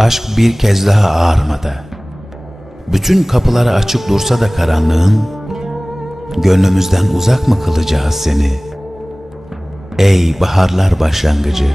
aşk bir kez daha ağarmada. Bütün kapıları açık dursa da karanlığın, gönlümüzden uzak mı kılacağız seni? Ey baharlar başlangıcı,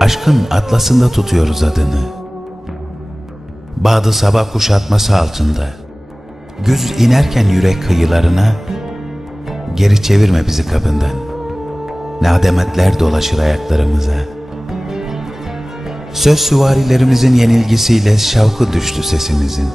aşkın atlasında tutuyoruz adını. Bağdı sabah kuşatması altında, güz inerken yürek kıyılarına, geri çevirme bizi kabından. Nademetler dolaşır ayaklarımıza. Söz süvarilerimizin yenilgisiyle şavkı düştü sesimizin.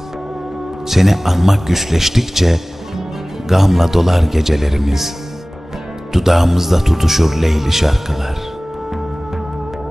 Seni anmak güçleştikçe gamla dolar gecelerimiz. Dudağımızda tutuşur leyli şarkılar.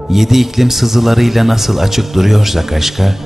Yedi iklim sızılarıyla nasıl açık duruyorsak aşka,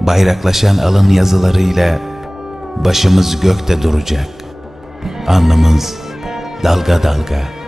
bayraklaşan alın yazılarıyla başımız gökte duracak. Alnımız dalga dalga.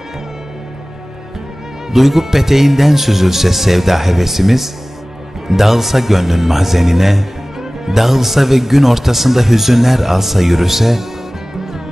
Duygu peteğinden süzülse sevda hevesimiz, dağılsa gönlün mahzenine, dağılsa ve gün ortasında hüzünler alsa yürüse,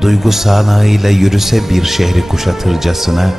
duygu sağanağıyla yürüse bir şehri kuşatırcasına,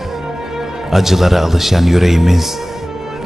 acılara alışan yüreğimiz,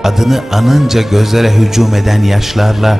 adını anınca gözlere hücum eden yaşlarla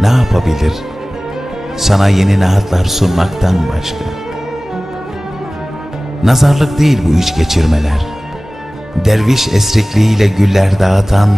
ne yapabilir? Sana yeni naatlar sunmaktan başka. Nazarlık değil bu iç geçirmeler. Derviş esrikliğiyle güller dağıtan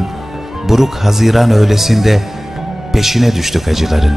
buruk haziran öğlesinde peşine düştük acıların.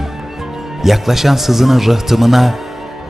Yaklaşan sızının rıhtımına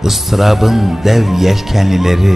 ıstırabın dev yelkenlileri.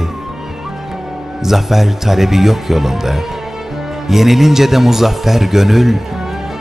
Zafer talebi yok yolunda. Yenilince de muzaffer gönül,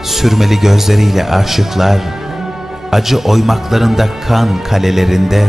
sürmeli gözleriyle aşıklar, acı oymaklarında kan kalelerinde,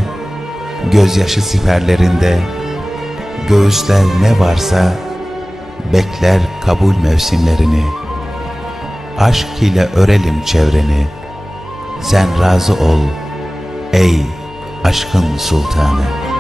gözyaşı siperlerinde, göğüsler ne varsa bekler kabul mevsimlerini. Aşk ile örelim çevreni. Sen razı ol ey aşkın sultanı.